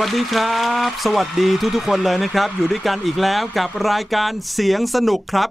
วัสดีครับ สวัสดีทุกๆคนเลยนะครับ อยู่ด้วยกันอีกแล้วกับรายการเสียงสนุกครับ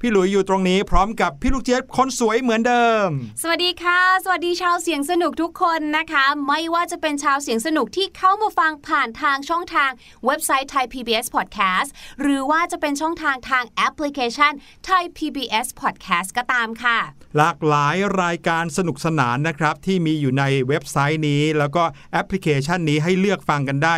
พี่หลุยอยู่ตรงนี้พร้อมกับพี่ลูกเจี๊ยบคนสวยเหมือนเดิม สวัสดีค่ะ สวัสดีชาวเสียงสนุกทุกคนนะคะ ไม่ว่าจะเป็นชาวเสียงสนุกที่เข้ามาฟังผ่านทางช่องทางเว็บไซต์ Thai PBS Podcast หรือว่าจะเป็นช่องทางทางแอปพลิเคชัน Thai PBS Podcast ก็ตามค่ะ หลากหลายรายการสนุกสนานนะครับ ที่มีอยู่ในเว็บไซต์นี้ แล้วก็แอปพลิเคชันนี้ให้เลือกฟังกันได้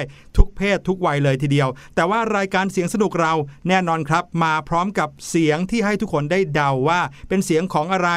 ทุกเพศทุกวัยเลยทีเดียว แต่ว่ารายการเสียงสนุกเราแน่นอนครับ มาพร้อมกับเสียงที่ให้ทุกคนได้เดาว่า เป็นเสียงของอะไร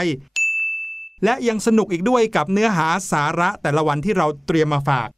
และยังสนุกอีกด้วยกับเนื้อหาสาระแต่ละวันที่เราเตรียมมาฝาก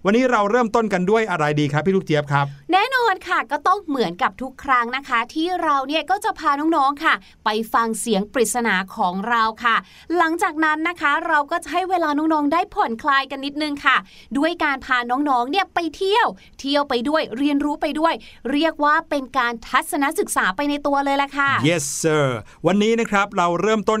วันนี้เราเริ่มต้นกันด้วยอะไรดีครับพี่ลูกเจี๊ยบครับ แน่นอนค่ะก็ต้องเหมือนกับทุกครั้งนะคะ ที่เราเนี่ยก็จะพาน้องๆค่ะ ไปฟังเสียงปริศนาของเราค่ะ หลังจากนั้นนะคะเราก็จะให้เวลาน้องๆได้ผ่อนคลายกันนิดนึงค่ะ ด้วยการพาน้องๆเนี่ยไปเที่ยว เที่ยวไปด้วยเรียนรู้ไปด้วย เรียกว่าเป็นการทัศนศึกษาไปในตัวเลยละค่ะ yes sir วันนี้นะครับเราเริ่มต้น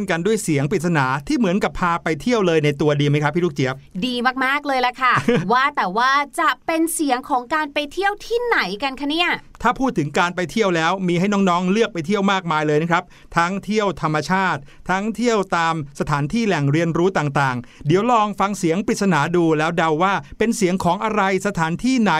กันด้วยเสียงปริศนาที่เหมือนกับพาไปเที่ยวเลยในตัวดีไหมครับพี่ลูกเจี๊ยบ ดีมากๆเลยละค่ะ ว่าแต่ว่าจะเป็นเสียงของการไปเที่ยวที่ไหนกันคะเนี่ย ถ้าพูดถึงการไปเที่ยวแล้วมีให้น้องๆ เลือกไปเที่ยวมากมายเลยนะครับ ทั้งเที่ยวธรรมชาติ ทั้งเที่ยวตามสถานที่แหล่งเรียนรู้ต่างๆ เดี๋ยวลองฟังเสียงปริศนาดูแล้วเดาว่าเป็นเสียงของอะไรสถานที่ไหน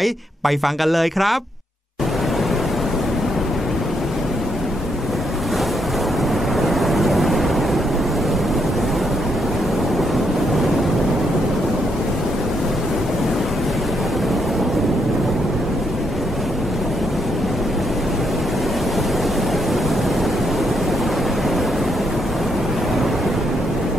ไปฟังกันเลยครับ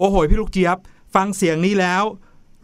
โอ้โหพี่ลูกเจี๊ยบ ฟังเสียงนี้แล้ว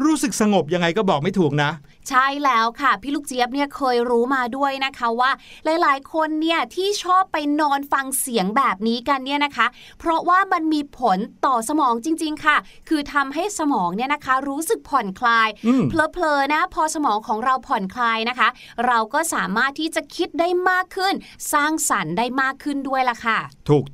รู้สึกสงบยังไงก็บอกไม่ถูกนะใช่แล้วค่ะ พี่ลูกเจี๊ยบเนี่ยเคยรู้มาด้วยนะคะว่า หลายๆ คนเนี่ยที่ชอบไปนอนฟังเสียงแบบนี้กันเนี่ยนะคะ เพราะว่ามันมีผลต่อสมองจริง ๆ ค่ะ คือทำให้สมองเนี่ยนะคะ รู้สึกผ่อนคลายอืมเพลอๆนะ พอสมองของเราผ่อนคลายนะคะ เราก็สามารถที่จะคิดได้มากขึ้น สร้างสรรค์ได้มากขึ้นด้วยล่ะค่ะ ถูก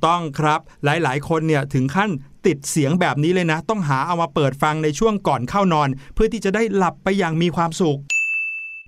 ต้องครับหลายๆ คนเนี่ยถึงขั้น ติดเสียงแบบนี้เลยนะ ต้องหาเอามาเปิดฟังในช่วงก่อนเข้านอน เพื่อที่จะได้หลับไปอย่างมีความสุข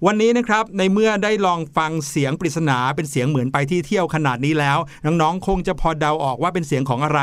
วันนี้นะครับในเมื่อได้ลองฟังเสียงปริศนาเป็นเสียงเหมือนไปที่เที่ยวขนาดนี้แล้วน้องๆคงจะพอเดาออกว่าเป็นเสียงของอะไร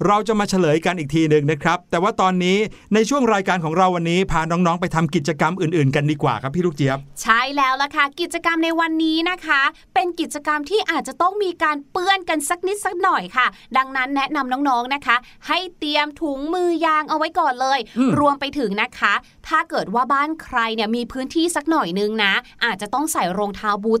เราจะมาเฉลยกันอีกทีหนึ่งนะครับ แต่ว่าตอนนี้ในช่วงรายการของเราวันนี้พาน้องๆไปทำกิจกรรมอื่นๆ กันดีกว่าครับพี่ลูกเจี๊ยบ ใช่แล้วล่ะค่ะกิจกรรมในวันนี้นะคะ เป็นกิจกรรมที่อาจจะต้องมีการเปื้อนกันสักนิดสักหน่อยค่ะ ดังนั้นแนะนำน้องๆนะคะ ให้เตรียมถุงมือยางเอาไว้ก่อนเลยอืมรวมไปถึงนะคะ ถ้าเกิดว่าบ้านใครเนี่ยมีพื้นที่สักหน่อยนึงนะ อาจจะต้องใส่รองเท้าบูท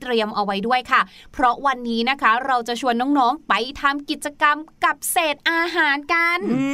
เตรียมเอาไว้ด้วยค่ะ เพราะวันนี้นะคะ เราจะชวนน้องๆไปทำกิจกรรมกับเศษอาหารกันอื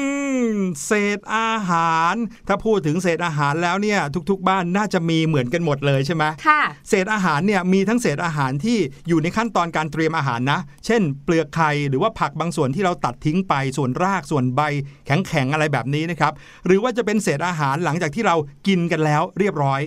มเศษอาหาร ถ้าพูดถึงเศษอาหารแล้วเนี่ยทุก ๆ บ้านน่าจะมีเหมือนกันหมดเลยใช่ไหมค่ะ เศษอาหารเนี่ยมีทั้งเศษอาหารที่อยู่ในขั้นตอนการเตรียมอาหารนะ เช่น เปลือกไข่หรือว่าผักบางส่วนที่เราตัดทิ้งไปส่วนรากส่วนใบ แข็งๆอะไรแบบนี้นะครับหรือว่าจะเป็นเศษอาหารหลังจากที่เรากินกันแล้วเรียบร้อย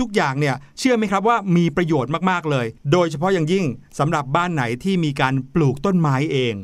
ทุกๆ อย่างเนี่ยเชื่อไหมครับว่ามีประโยชน์มากๆเลย โดยเฉพาะอย่างยิ่งสำหรับบ้านไหนที่มีการปลูกต้นไม้เอง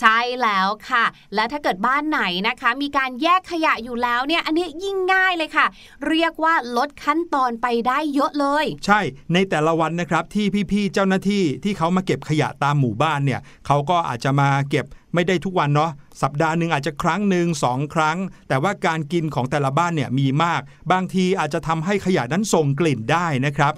ใช่แล้วค่ะ และถ้าเกิดบ้านไหนนะคะ มีการแยกขยะอยู่แล้วเนี่ย อันนี้ยิ่งง่ายเลยค่ะ เรียกว่าลดขั้นตอนไปได้เยอะเลย ใช่ในแต่ละวันนะครับที่พี่ๆเจ้าหน้าที่ที่เขามาเก็บขยะตามหมู่บ้านเนี่ยเขาก็อาจจะมาเก็บ ไม่ได้ทุกวันเนาะสัปดาห์หนึ่งอาจจะครั้งหนึ่งสองครั้ง แต่ว่าการกินของแต่ละบ้านเนี่ยมีมาก บางทีอาจจะทำให้ขยะนั้นส่งกลิ่นได้นะครับ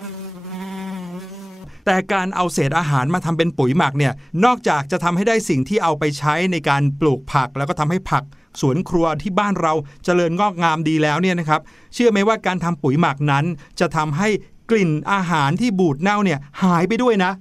แต่การเอาเศษอาหารมาทำเป็นปุ๋ยหมักเนี่ยนอกจากจะทำให้ได้สิ่งที่เอาไปใช้ในการปลูกผัก แล้วก็ทำให้ผักสวนครัวที่บ้านเราเจริญงอกงามดีแล้วเนี่ยนะครับเชื่อไหมว่าการทำปุ๋ยหมักนั้น จะทำให้กลิ่นอาหารที่บูดเน่าเนี่ยหายไปด้วยนะ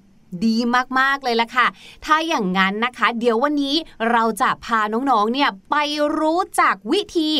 ดีมากๆเลยล่ะค่ะ ถ้าอย่างนั้นนะคะ เดี๋ยววันนี้เราจะพาน้องๆ เนี่ยไปรู้จักวิธี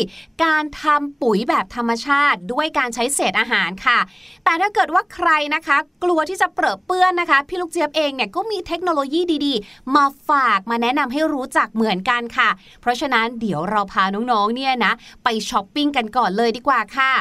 การทำปุ๋ยแบบธรรมชาติ ด้วยการใช้เศษอาหารค่ะ แต่ถ้าเกิดว่าใครนะคะ กลัวที่จะเปรอะเปื้อนนะคะ พี่ลูกเจี๊ยบเองเนี่ยก็มีเทคโนโลยีดีๆ มาฝากมาแนะนำให้รู้จักเหมือนกันค่ะ เพราะฉะนั้นเดี๋ยวเราพาน้องๆ เนี่ยนะไปช้อปปิ้งกันก่อนเลยดีกว่าค่ะ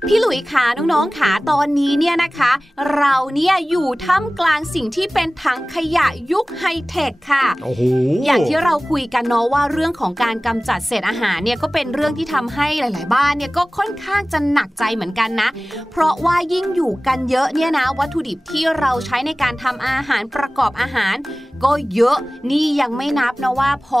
พี่หลุยคะน้องๆขาตอนนี้เนี่ยนะคะ เราเนี่ยอยู่ท่ามกลางสิ่งที่เป็นถังขยะยุคไฮเทคค่ะโอ้โหอย่างที่เราคุยกันเนาะว่าเรื่องของการกำจัดเศษอาหารเนี่ยก็เป็นเรื่องที่ทำให้หลาย ๆ บ้านเนี่ยก็ค่อนข้างจะหนักใจเหมือนกันนะ เพราะว่ายิ่งอยู่กันเยอะเนี่ยนะ วัตถุดิบที่เราใช้ในการทำอาหารประกอบอาหาร ก็เยอะนี่ยังไม่นับนะว่าพอ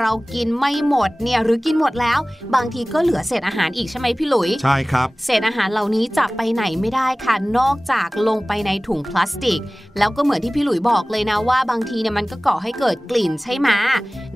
เรากินไม่หมดเนี่ยหรือกินหมดแล้ว บางทีก็เหลือเศษอาหารอีกใช่ไหมพี่หลุยใช่ครับเศษอาหารเหล่านี้จะไปไหนไม่ได้ค่ะ นอกจากลงไปในถุงพลาสติก แล้วก็เหมือนที่พี่หลุยบอกเลยนะว่าบางทีเนี่ยมันก็ก่อให้เกิดกลิ่นใช่ไหม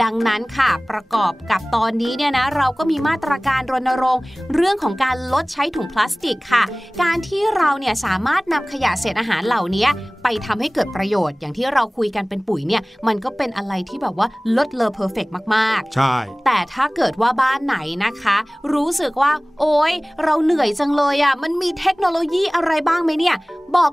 ดังนั้นค่ะประกอบกับตอนนี้เนี่ยนะเราก็มีมาตรการรณรงค์ เรื่องของการลดใช้ถุงพลาสติกค่ะ การที่เราเนี่ยสามารถนำขยะเศษอาหารเหล่านี้ไปทำให้เกิดประโยชน์ อย่างที่เราคุยกันเป็นปุ๋ยเนี่ยมันก็เป็นอะไรที่แบบว่าลดเลอเพอร์เฟกมากๆ ใช่ แต่ถ้าเกิดว่าบ้านไหนนะคะ รู้สึกว่า โอ๊ยเราเหนื่อยจังเลยอะ่ะมันมีเทคโนโลยีอะไรบ้างไหมเนี่ย บอก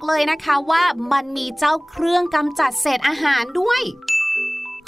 เลยนะคะว่ามันมีเจ้าเครื่องกำจัดเศษอาหารด้วย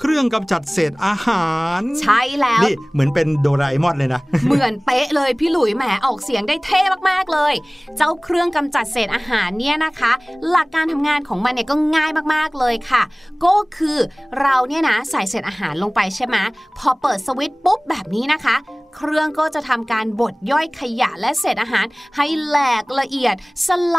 เครื่องกำจัดเศษอาหาร ใช่แล้ว นี่เหมือนเป็นโดราเอมอนเลยนะ เหมือนเป๊ะเลยพี่หลุยแหมออกเสียงได้เท่มากๆเลย เจ้าเครื่องกำจัดเศษอาหารเนี่ยนะคะ หลักการทำงานของมันเนี่ยก็ง่ายมากๆเลยค่ะ ก็คือเราเนี่ยนะใส่เศษอาหารลงไปใช่ไหมพอเปิดสวิตช์ปุ๊บแบบนี้นะคะ เครื่องก็จะทำการบดย่อยขยะและเศษอาหาร ให้แหลกละเอียดสล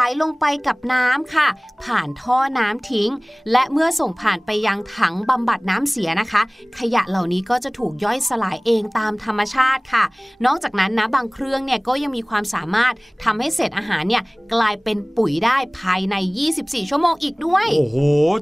ายลงไปกับน้ำค่ะ ผ่านท่อน้ำทิ้ง และเมื่อส่งผ่านไปยังถังบำบัดน้ำเสียนะคะ ขยะเหล่านี้ก็จะถูกย่อยสลายเองตามธรรมชาติค่ะ นอกจากนั้นนะบางเครื่องเนี่ยก็ยังมีความสามารถทำให้เศษอาหารเนี่ยกลายเป็นปุ๋ยได้ภายใน 24 ชั่วโมงอีกด้วย โอ้โห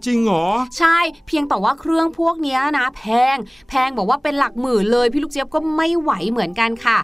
จริงเหรอ ใช่ เพียงแต่ว่าเครื่องพวกเนี้ยนะ แพง แพงบอกว่าเป็นหลักหมื่นเลย พี่ลูกเจี๊ยบก็ไม่ไหวเหมือนกันค่ะ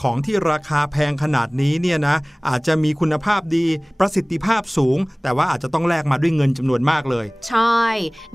ของที่ราคาแพงขนาดนี้เนี่ยนะอาจจะมีคุณภาพดีประสิทธิภาพสูง แต่ว่าอาจจะต้องแลกมาด้วยเงินจำนวนมากเลย ใช่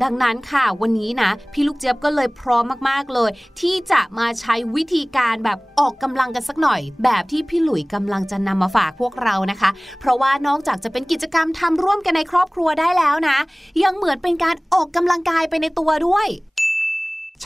ดังนั้นค่ะ วันนี้นะ พี่ลูกเจี๊ยบก็เลยพร้อมมากๆเลย ที่จะมาใช้วิธีการแบบออกกำลังกันสักหน่อย แบบที่พี่หลุยกำลังจะนำมาฝากพวกเรานะคะ เพราะว่านอกจากจะเป็นกิจกรรมทำร่วมกันในครอบครัวได้แล้วนะ ยังเหมือนเป็นการออกกำลังกายไปในตัวด้วย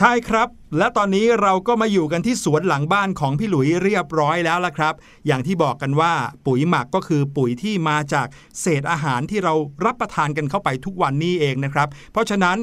ใช่ครับ และตอนนี้เราก็มาอยู่กันที่สวนหลังบ้านของพี่หลุยเรียบร้อยแล้วละครับ อย่างที่บอกกันว่าปุ๋ยหมักก็คือปุ๋ยที่มาจากเศษอาหารที่เรารับประทานกันเข้าไปทุกวันนี้เองนะครับ เพราะฉะนั้น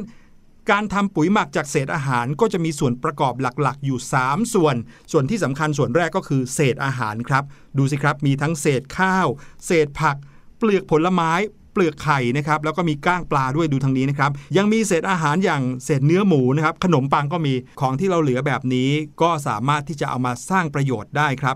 การทำปุ๋ยหมักจากเศษอาหารก็จะมีส่วนประกอบหลักๆ อยู่ 3 ส่วน ส่วนที่สำคัญส่วนแรกก็คือเศษอาหารครับ ดูสิครับมีทั้งเศษข้าว เศษผัก เปลือกผลไม้ เปลือกไข่นะครับแล้วก็มีก้างปลาด้วยดูทางนี้นะครับยังมีเศษอาหารอย่างเศษเนื้อหมูนะครับขนมปังก็มีของที่เราเหลือแบบนี้ ก็สามารถที่จะเอามาสร้างประโยชน์ได้ครับ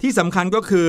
ที่สำคัญก็คือ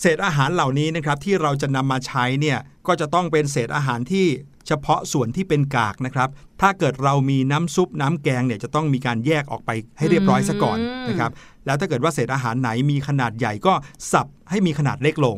เศษอาหารเหล่านี้นะครับที่เราจะนำมาใช้เนี่ยก็จะต้องเป็นเศษอาหารที่เฉพาะส่วนที่เป็นกากนะครับ ถ้าเกิดเรามีน้ำซุปน้ำแกงเนี่ยจะต้องมีการแยกออกไปให้เรียบร้อยซะก่อนนะครับ แล้วถ้าเกิดว่าเศษอาหารไหนมีขนาดใหญ่ก็สับให้มีขนาดเล็กลง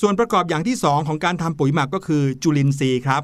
ส่วนประกอบอย่างที่ 2 ของการทำปุ๋ยหมักก็คือจุลินทรีย์ครับ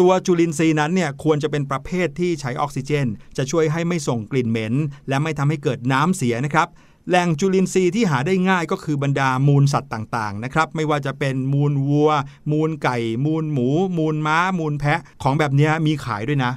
ตัวจุลินทรีย์นั้นเนี่ยควรจะเป็นประเภทที่ใช้ออกซิเจน จะช่วยให้ไม่ส่งกลิ่นเหม็น และไม่ทำให้เกิดน้ำเสียนะครับแหล่งจุลินทรีย์ที่หาได้ง่ายก็คือบรรดามูลสัตว์ต่างๆนะครับไม่ว่าจะเป็นมูลวัว มูลไก่ มูลหมู มูลม้า มูลแพะ ของแบบนี้มีขายด้วยนะ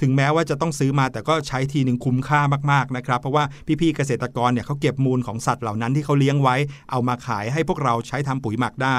ถึงแม้ว่าจะต้องซื้อมาแต่ก็ใช้ทีหนึ่งคุ้มค่ามากๆนะครับเพราะว่าพี่ๆเกษตรกรเนี่ยเขาเก็บมูลของสัตว์เหล่านั้นที่เขาเลี้ยงไว้ เอามาขายให้พวกเราใช้ทำปุ๋ยหมักได้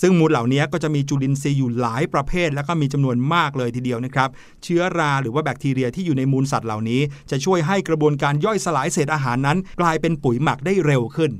ซึ่งมูลเหล่านี้ก็จะมีจุลินทรีย์อยู่หลายประเภท แล้วก็มีจำนวนมากเลยทีเดียวนะครับ เชื้อราหรือว่าแบคทีเรียที่อยู่ในมูลสัตว์เหล่านี้ จะช่วยให้กระบวนการย่อยสลายเศษอาหารนั้น กลายเป็นปุ๋ยหมักได้เร็วขึ้น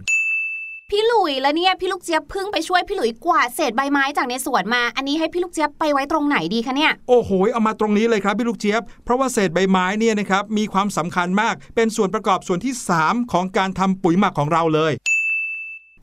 พี่หลุยแล้วเนี่ยพี่ลูกเจี๊ยบเพิ่งไปช่วยพี่หลุยกวาดเศษใบไม้จากในสวนมา อันนี้ให้พี่ลูกเจี๊ยบไปไว้ตรงไหนดีคะเนี่ยโอ้โหเอามาตรงนี้เลยครับพี่ลูกเจี๊ยบเพราะว่าเศษใบไม้เนี่ยนะครับมีความสำคัญมากเป็นส่วนประกอบส่วนที่ 3 ของการทำปุ๋ยหมักของเราเลย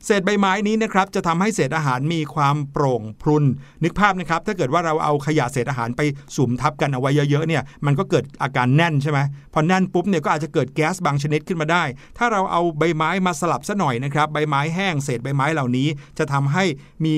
เศษใบไม้นี้นะครับจะทำให้เศษอาหารมีความโปร่งพรุน นึกภาพนะครับ ถ้าเกิดว่าเราเอาขยะเศษอาหารไปสุมทับกันเอาไว้เยอะๆเนี่ยมันก็เกิดอาการแน่นใช่ไหมพอแน่นปุ๊บเนี่ยก็อาจจะเกิดแก๊สบางชนิดขึ้นมาได้ ถ้าเราเอาใบไม้มาสลับซะหน่อยนะครับใบไม้แห้งเศษใบไม้เหล่านี้ จะทำให้มี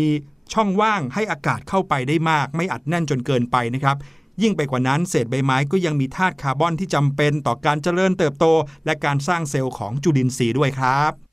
ช่องว่างให้อากาศเข้าไปได้มาก ไม่อัดแน่นจนเกินไปนะครับยิ่งไปกว่านั้นเศษใบไม้ก็ยังมีธาตุคาร์บอนที่จำเป็นต่อการเจริญเติบโต และการสร้างเซลล์ของจุลินทรีย์ด้วยครับ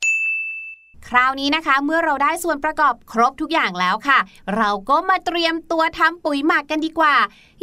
คราวนี้นะคะ เมื่อเราได้ส่วนประกอบครบทุกอย่างแล้วค่ะ เราก็มาเตรียมตัวทำปุ๋ยหมักกันดีกว่า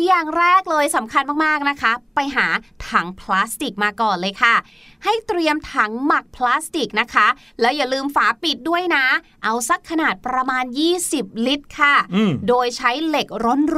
อย่างแรกเลยสำคัญมากๆนะคะ ไปหาถังพลาสติกมาก่อนเลยค่ะ ให้เตรียมถังหมักพลาสติกนะคะ แล้วอย่าลืมฝาปิดด้วยนะ เอาสักขนาดประมาณ 20 ลิตรค่ะอืมโดยใช้เหล็ก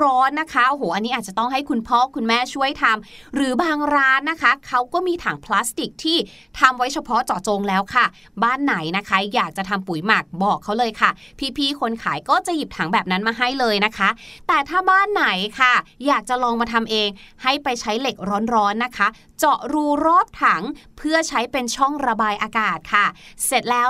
ร้อนๆนะคะโอ้โหอันนี้อาจจะต้องให้คุณพ่อคุณแม่ช่วยทำหรือบางร้านนะคะ เขาก็มีถังพลาสติกที่ทำไว้เฉพาะเจาะจงแล้วค่ะ บ้านไหนนะคะ อยากจะทำปุ๋ยหมักบอกเขาเลยค่ะ พี่ๆคนขายก็จะหยิบถังแบบนั้นมาให้เลยนะคะ แต่ถ้าบ้านไหนค่ะอยากจะลองมาทำเอง ให้ไปใช้เหล็กร้อนๆนะคะ เจาะรูรอบถังเพื่อใช้เป็นช่องระบายอากาศค่ะ เสร็จแล้ว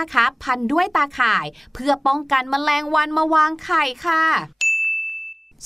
นะคะ พันด้วยตาข่าย เพื่อป้องกันแมลงวันมาวางไข่ค่ะ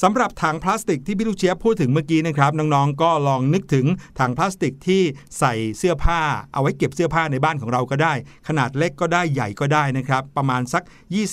สำหรับถังพลาสติกที่พี่ลูกเชียบพูดถึงเมื่อกี้นะครับน้องๆก็ลองนึกถึงถังพลาสติกที่ใส่เสื้อผ้า เอาไว้เก็บเสื้อผ้าในบ้านของเราก็ได้ ขนาดเล็กก็ได้ใหญ่ก็ได้นะครับ ประมาณสัก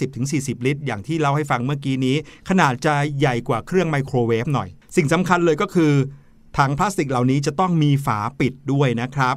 20-40 ลิตร อย่างที่เล่าให้ฟังเมื่อกี้นี้ ขนาดจะใหญ่กว่าเครื่องไมโครเวฟหน่อย สิ่งสำคัญเลยก็คือถังพลาสติกเหล่านี้จะต้องมีฝาปิดด้วยนะครับ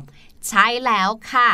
ใช่แล้วค่ะ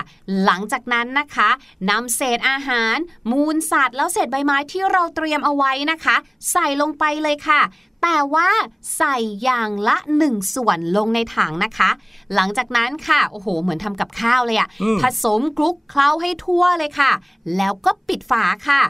หลังจากนั้นนะคะนำเศษอาหาร มูลสัตว์แล้วเศษใบไม้ที่เราเตรียมเอาไว้นะคะ ใส่ลงไปเลยค่ะ แต่ว่าใส่อย่างละหนึ่งส่วนลงในถังนะคะ หลังจากนั้นค่ะ โอ้โห เหมือนทำกับข้าวเลยอะอืมผสมคลุกเคล้าให้ทั่วเลยค่ะ แล้วก็ปิดฝาค่ะ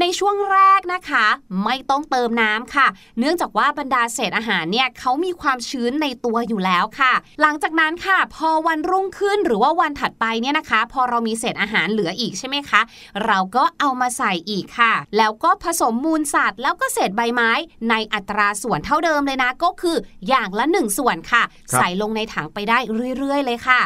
ในช่วงแรกนะคะ ไม่ต้องเติมน้ำค่ะ เนื่องจากว่าบรรดาเศษอาหารเนี่ยเขามีความชื้นในตัวอยู่แล้วค่ะ หลังจากนั้นค่ะ พอวันรุ่งขึ้นหรือว่าวันถัดไปเนี่ยนะคะ พอเรามีเศษอาหารเหลืออีกใช่ไหมคะ เราก็เอามาใส่อีกค่ะ แล้วก็ผสมมูลสัตว์ แล้วก็เศษใบไม้ในอัตราส่วนเท่าเดิมเลยนะ ก็คืออย่างละหนึ่งส่วนค่ะครับใส่ลงในถังไปได้เรื่อยๆ เลยค่ะ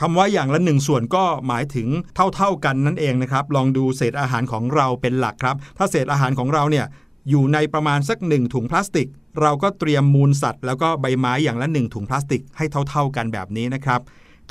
คำว่าอย่างละหนึ่งส่วนก็หมายถึงเท่าๆกันนั่นเองนะครับ ลองดูเศษอาหารของเราเป็นหลักครับ ถ้าเศษอาหารของเราเนี่ยอยู่ในประมาณสักหนึ่งถุงพลาสติก เราก็เตรียมมูลสัตว์ แล้วก็ใบไม้อย่างละหนึ่งถุงพลาสติกให้เท่า ๆกันแบบนี้นะครับ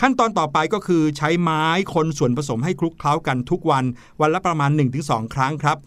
ขั้นตอนต่อไปก็คือใช้ไม้คนส่วนผสมให้คลุกเคล้ากันทุกวัน วันละประมาณ 1-2 ครั้งครับ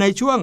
ในช่วง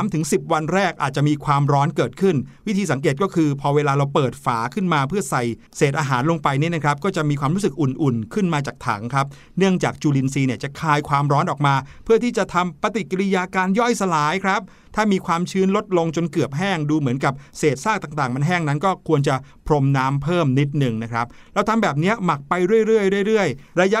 3-10 วันแรกอาจจะมีความร้อนเกิดขึ้น วิธีสังเกตก็คือ พอเวลาเราเปิดฝาขึ้นมาเพื่อใส่เศษอาหารลงไปเนี่ยนะครับก็จะมีความรู้สึกอุ่นๆ ขึ้นมาจากถังครับ เนื่องจากจุลินทรีย์เนี่ยจะคายความร้อนออกมา เพื่อที่จะทำปฏิกิริยาการย่อยสลายครับถ้ามีความชื้นลดลงจนเกือบแห้งดูเหมือนกับเศษซากต่างๆ มันแห้งนั้นก็ควรจะพรมน้ำเพิ่มนิดหนึ่งนะครับเราทำแบบเนี้ยหมักไปเรื่อยๆเรื่อยๆ ระยะ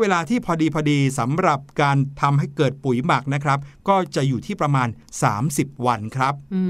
เวลาที่พอดีพอดีสำหรับการทำให้เกิดปุ๋ยหมักนะครับ ก็จะอยู่ที่ประมาณ 30 วันครับอื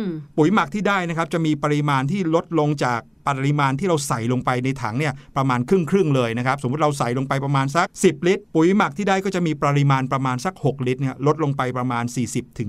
มปุ๋ยหมักที่ได้นะครับจะมีปริมาณที่ลดลงจาก ปริมาณที่เราใส่ลงไปในถังเนี่ยประมาณครึ่งครึ่งเลยนะครับ สมมติเราใส่ลงไปประมาณสัก 10 ลิตร ปุ๋ยหมักที่ได้ก็จะมีปริมาณประมาณสัก 6 ลิตรเนี่ยลดลงไปประมาณ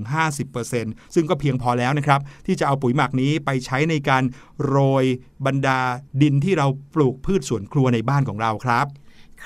40-50%ซึ่งก็เพียงพอแล้วนะครับ ที่จะเอาปุ๋ยหมักนี้ไปใช้ในการโรยบรรดาดินที่เราปลูกพืชสวนครัวในบ้านของเราครับ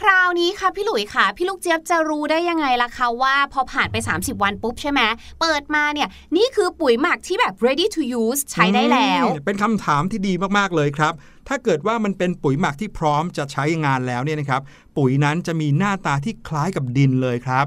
คราวนี้ค่ะพี่หลุยค่ะ พี่ลูกเจี๊ยบจะรู้ได้ยังไงล่ะคะว่าพอผ่านไป 30 วันปุ๊บใช่ไหมเปิดมาเนี่ยนี่คือปุ๋ยหมักที่แบบ ready to use ใช้ได้แล้ว เป็นคำถามที่ดีมากๆเลยครับ ถ้าเกิดว่ามันเป็นปุ๋ยหมักที่พร้อมจะใช้งานแล้วเนี่ยนะครับปุ๋ยนั้นจะมีหน้าตาที่คล้ายกับดินเลยครับ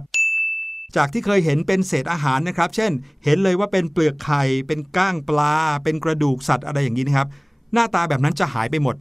จากที่เคยเห็นเป็นเศษอาหารนะครับ เช่น เห็นเลยว่าเป็นเปลือกไข่ เป็นก้างปลา เป็นกระดูกสัตว์อะไรอย่างนี้นะครับ หน้าตาแบบนั้นจะหายไปหมด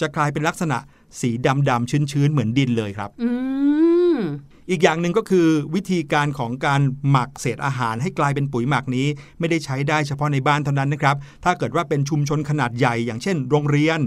จะกลายเป็นลักษณะ สีดำๆชื้นๆ เหมือนดินเลยครับอืมอีกอย่างหนึ่งก็คือวิธีการของการหมักเศษอาหารให้กลายเป็นปุ๋ยหมักนี้ ไม่ได้ใช้ได้เฉพาะในบ้านเท่านั้นนะครับ ถ้าเกิดว่าเป็นชุมชนขนาดใหญ่ อย่างเช่น โรงเรียน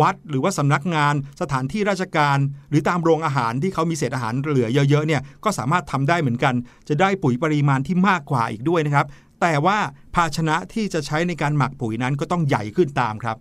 วัด หรือว่าสำนักงาน สถานที่ราชการ หรือตามโรงอาหารที่เขามีเศษอาหารเหลือเยอะๆเนี่ยก็สามารถทำได้เหมือนกัน จะได้ปุ๋ยปริมาณที่มากกว่าอีกด้วยนะครับแต่ว่าภาชนะที่จะใช้ในการหมักปุ๋ยนั้นก็ต้องใหญ่ขึ้นตามครับ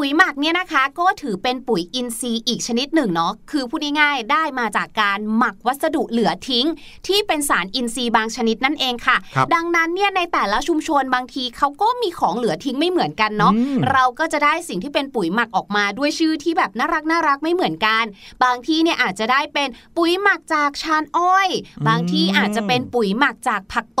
ปุ๋ยหมักเนี่ยนะคะ ก็ถือเป็นปุ๋ยอินทรีย์อีกชนิดหนึ่งเนาะคือพูดง่ายๆได้มาจากการหมักวัสดุเหลือทิ้ง ที่เป็นสารอินทรีย์บางชนิดนั่นเองค่ะครับดังนั้นเนี่ยในแต่ละชุมชนบางทีเขาก็มีของเหลือทิ้งไม่เหมือนกันเนาะอืมเราก็จะได้สิ่งที่เป็นปุ๋ยหมักออกมาด้วยชื่อที่แบบน่ารักน่ารักไม่เหมือนกัน บางที่เนี่ยอาจจะได้เป็นปุ๋ยหมักจากชานอ้อย บางที่อาจจะเป็นปุ๋ยหมักจากผักต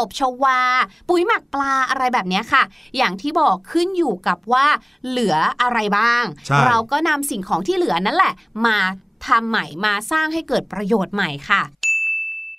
บชวา ปุ๋ยหมักปลาอะไรแบบเนี้ยค่ะ อย่างที่บอกขึ้นอยู่กับว่าเหลืออะไรบ้างใช่เราก็นำสิ่งของที่เหลือนั่นแหละ มาทำใหม่มาสร้างให้เกิดประโยชน์ใหม่ค่ะ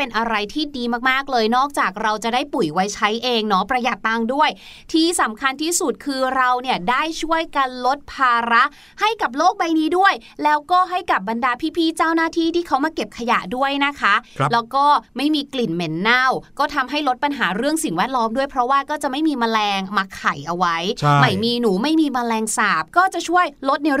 เป็นอะไรที่ดีมากๆเลย นอกจากเราจะได้ปุ๋ยไว้ใช้เองเนาะประหยัดตังค์ด้วย ที่สำคัญที่สุดคือเราเนี่ยได้ช่วยกันลดภาระให้กับโลกใบนี้ด้วย แล้วก็ให้กับบรรดาพี่ๆเจ้าหน้าที่ที่เขามาเก็บขยะด้วยนะคะครับแล้วก็ไม่มีกลิ่นเหม็นเน่า ก็ทำให้ลดปัญหาเรื่องสิ่งแวดล้อมด้วย เพราะว่าก็จะไม่มีแมลงมาไข่เอาไว้ใช่ไม่มีหนูไม่มีแมลงสาบ ก็จะช่วยลดในเ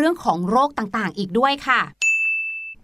รื่องของโรคต่างๆ อีกด้วยค่ะ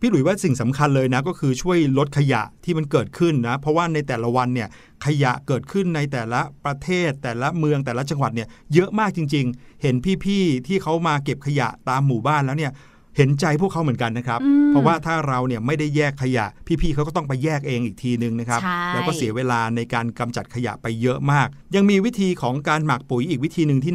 พี่หลุยว่าสิ่งสำคัญเลยนะก็คือช่วยลดขยะที่มันเกิดขึ้นนะ เพราะว่าในแต่ละวันเนี่ยขยะเกิดขึ้นในแต่ละประเทศ แต่ละเมืองแต่ละจังหวัดเนี่ยเยอะมากจริง ๆ เห็นพี่ๆที่เขามาเก็บขยะตามหมู่บ้านแล้วเนี่ย เห็นใจพวกเขาเหมือนกันนะครับอืมเพราะว่าถ้าเราเนี่ยไม่ได้แยกขยะ พี่ๆเขาก็ต้องไปแยกเองอีกทีนึงนะครับใช่แล้วก็เสียเวลาในการกำจัดขยะไปเยอะมาก ยังมีวิธีของการหมักปุ๋ยอีกวิธีหนึ่งที่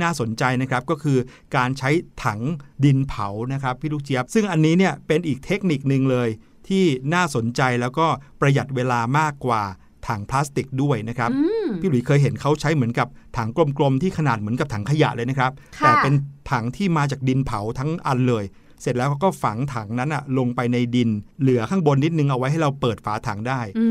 น่าสนใจนะครับก็คือการใช้ถังดินเผานะครับพี่ลูกเจี๊ยบ ซึ่งอันนี้เนี่ยเป็นอีกเทคนิคหนึ่งเลยที่น่าสนใจแล้วก็ประหยัดเวลามากกว่าถังพลาสติกด้วยนะครับอืมพี่หลุยเคยเห็นเขาใช้เหมือนกับถังกลมๆ ที่ขนาดเหมือนกับถังขยะเลยนะครับค่ะแต่เป็นถังที่มาจากดินเผาทั้งอันเลย เสร็จแล้วเขาก็ฝังถังนั้นอะลงไปในดิน เหลือข้างบนนิดนึงเอาไว้ให้เราเปิดฝาถังได้อื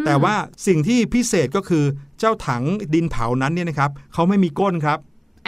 มแต่ว่าสิ่งที่พิเศษก็คือเจ้าถังดินเผานั้นเนี่ยนะครับเขาไม่มีก้นครับ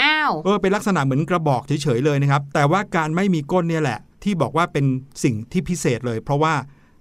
อ้าวเออเป็นลักษณะเหมือนกระบอกเฉยๆเลยนะครับ แต่ว่าการไม่มีก้นเนี่ยแหละ ที่บอกว่าเป็นสิ่งที่พิเศษเลย เพราะว่า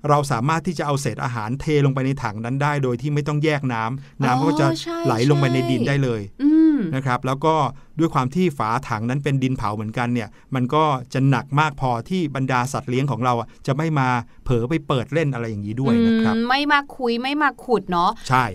เราสามารถที่จะเอาเศษอาหารเทลงไปในถังนั้นได้ โดยที่ไม่ต้องแยกน้ำน้ำก็จะอ๋อใช่ไหลลงไปในดินใช่ได้เลยอืมนะครับแล้วก็ด้วยความที่ฝาถังนั้นเป็นดินเผาเหมือนกันเนี่ย มันก็จะหนักมากพอที่บรรดาสัตว์เลี้ยงของเราอะจะไม่มาเผลอไปเปิดเล่นอะไรอย่างนี้ด้วยนะครับอืมไม่มาคุยไม่มาขุดเนาะใช่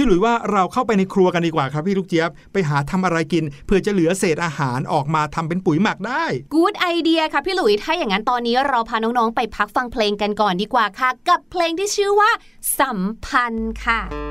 พี่หลุยว่าเราเข้าไปในครัวกันดีกว่าครับพี่ลูกเจี๊ยบไปหาทำอะไรกินเพื่อจะเหลือเศษอาหารออกมาทำเป็นปุ๋ยหมักได้กูดไอเดียค่ะพี่หลุยถ้าอย่างนั้นตอนนี้เราพาน้องๆไปพักฟังเพลงกันก่อนดีกว่าค่ะ กับเพลงที่ชื่อว่าสัมพันธ์ค่ะ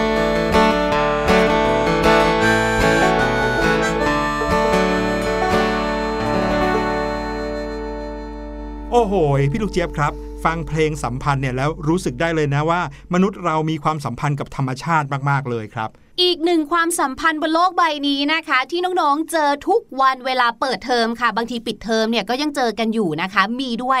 เจี๊ยบครับ ฟังเพลงสัมพันธ์เนี่ยแล้วรู้สึกได้เลยนะว่า มนุษย์เรามีความสัมพันธ์กับธรรมชาติมากๆเลยครับอีกหนึ่งความสัมพันธ์บนโลกใบนี้นะคะ ที่น้องๆ เจอทุกวันเวลาเปิดเทอมค่ะ บางทีปิดเทอมเนี่ยก็ยังเจอกันอยู่นะคะ มีด้วย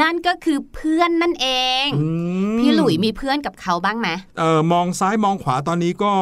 นั่นก็คือเพื่อนนั่นเองอืมพี่หลุยมีเพื่อนกับเขาบ้างไหมเอ่อมองซ้ายมองขวาตอนนี้ก็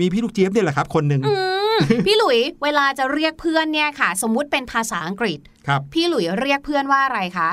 มีพี่ลูกเจี๊ยบเนี่ยแหละครับ คนหนึ่งอืมพี่หลุยเวลาจะเรียกเพื่อนเนี่ยค่ะ สมมุติเป็นภาษาอังกฤษครับพี่หลุยเรียกเพื่อนว่าอะไรคะ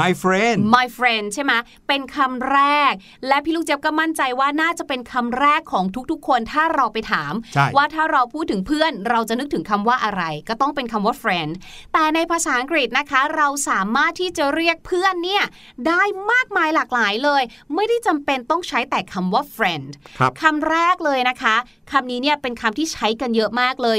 my friend my friend ใช่ไหมเป็นคำแรก และพี่ลูกเจี๊ยบก็มั่นใจว่าน่าจะเป็นคำแรกของทุกๆ คนถ้าเราไปถามใช่ว่าถ้าเราพูดถึงเพื่อนเราจะนึกถึงคำว่าอะไร ก็ต้องเป็นคำว่า friend แต่ในภาษาอังกฤษนะคะ เราสามารถที่จะเรียกเพื่อนเนี่ยได้มากมายหลากหลายเลย ไม่ได้จำเป็นต้องใช้แต่คำว่า friend ครับคำแรกเลยนะคะ คำนี้เนี่ยเป็นคำที่ใช้กันเยอะมากเลย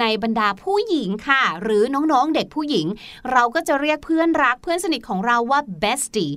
ในบรรดาผู้หญิงค่ะ หรือน้องๆเด็กผู้หญิง เราก็จะเรียกเพื่อนรักเพื่อนสนิทของเราว่า bestie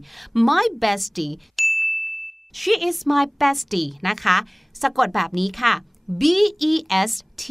my bestie she is my bestie นะคะ สะกดแบบนี้ค่ะ B E S T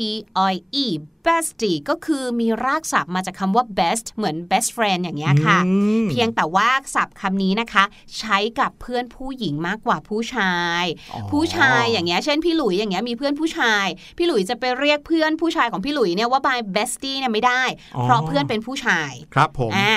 I E bestie ก็คือมีรากศัพท์มาจากคำว่า best เหมือน best friend อย่างเงี้ยค่ะอืมเพียงแต่ว่าศัพท์คำนี้นะคะ ใช้กับเพื่อนผู้หญิงมากกว่าผู้ชายอ๋อผู้ชายอย่างเงี้ยเช่นพี่หลุยอย่างเงี้ยมีเพื่อนผู้ชาย พี่หลุยจะไปเรียกเพื่อนผู้ชายของพี่หลุยเนี่ยว่า my bestie เนี่ยไม่ได้ เพราะเพื่อนเป็นผู้ชาย ครับผมอ่า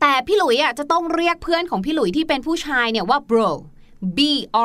แต่พี่หลุยอะจะต้องเรียกเพื่อนของพี่หลุยที่เป็นผู้ชายเนี่ยว่า bro b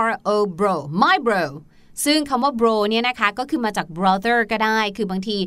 r o bro my bro ซึ่งคำว่า bro เนี่ยนะคะก็คือมาจาก brother ก็ได้ คือบางที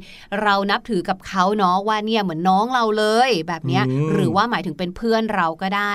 เรานับถือกับเขาเนาะว่าเนี่ยเหมือนน้องเราเลยแบบเนี้ยอืมหรือว่าหมายถึงเป็นเพื่อนเราก็ได้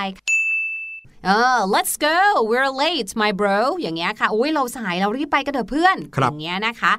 เออ let's go we're late my bro อย่างเงี้ยค่ะโอ้ยเราสายเรารีบไปกันเถอะเพื่อนครับอย่างเงี้ยนะคะ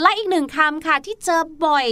และอีกหนึ่งคำค่ะที่เจอบ่อย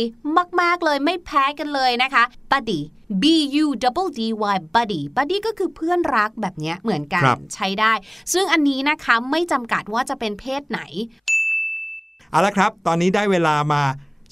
มาก ๆ เลยไม่แพ้กันเลยนะคะ buddy b u double d y buddy buddy ก็คือเพื่อนรักแบบเนี้ยเหมือนกันครับใช้ได้ ซึ่งอันนี้นะคะไม่จำกัดว่าจะเป็นเพศไหน เอาละครับ ตอนนี้ได้เวลามา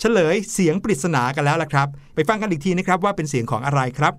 เฉลยเสียงปริศนากันแล้วละครับ ไปฟังกันอีกทีนะครับว่าเป็นเสียงของอะไรครับ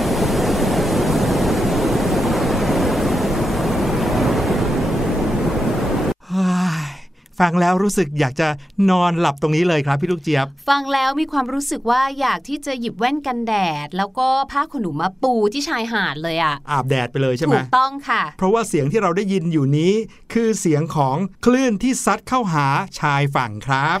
ฟังแล้วรู้สึกอยากจะนอนหลับตรงนี้เลยครับพี่ลูกเจี๊ยบ ฟังแล้วมีความรู้สึกว่าอยากที่จะหยิบแว่นกันแดด แล้วก็ผ้าขนหนูมาปูที่ชายหาดเลยอะ่ะอาบแดดไปเลยใช่ไหถูมกต้องค่ะ เพราะว่าเสียงที่เราได้ยินอยู่นี้ คือเสียงของคลื่นที่ซัดเข้าหาชายฝั่งครับ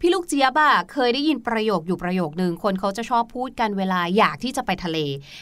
พี่ลูกเจี๊ยบอะเคยได้ยินประโยคอยู่ประโยคนึงคนเขาจะชอบพูดกันเวลาอยากที่จะไปทะเล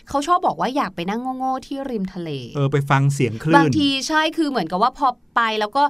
เขาชอบบอกว่าอยากไปนั่งโง่ๆที่ริมทะเล เออไปฟังเสียงคลื่น บางทีใช่คือเหมือนกับว่าพอไปแล้วก็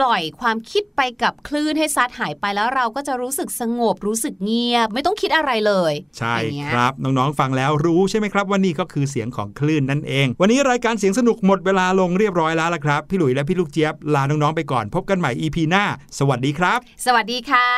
ปล่อยความคิดไปกับคลื่นให้ซัดหายไปแล้วเราก็จะรู้สึกสงบรู้สึกเงียบ ไม่ต้องคิดอะไรเลย ใช่อย่างเงี้ยครับ น้องๆฟังแล้วรู้ใช่ไหมครับว่านี่ก็คือเสียงของคลื่นนั่นเอง วันนี้รายการเสียงสนุกหมดเวลาลงเรียบร้อยแล้วละครับ พี่หลุยและพี่ลูกเจี๊ยบลาน้องๆไปก่อนพบกันใหม่ EP หน้า สวัสดีครับ สวัสดีค่ะ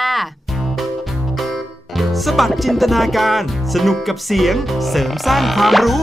สบัดจินตนาการ สนุกกับเสียงเสริมสร้างความรู้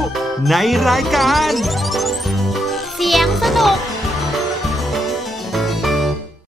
ในรายการ